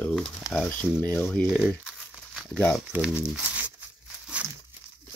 So I have some mail here. I got from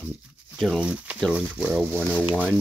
um, Dylan, Dylan's World 101.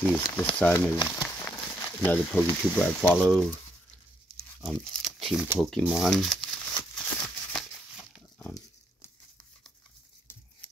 He's the son of another PokeTuber I follow, um, Team Pokemon. Um,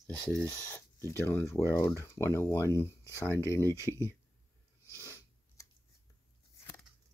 this is the Dylan's World 101 signed energy.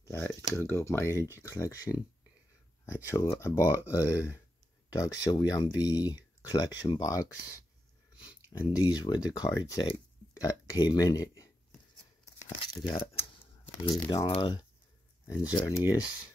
That is going to go with my energy collection. So I bought a Dark Sylveon V collection box. And these were the cards that, that came in it. I got Lunala and Xerneas,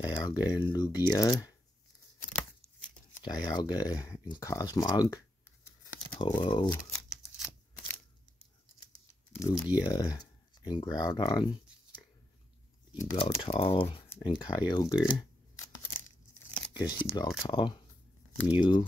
Dialga and Lugia, Dialga and Cosmog, Ho-Oh, Lugia and Groudon, Yveltal and Kyogre, Jesse Beltal, Mew,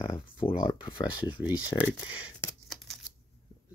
uh, Full Art Professor's Research,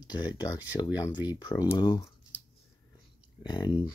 the Dark Sylveon V promo, and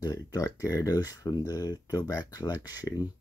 the Dark Gyarados from the Throwback Collection.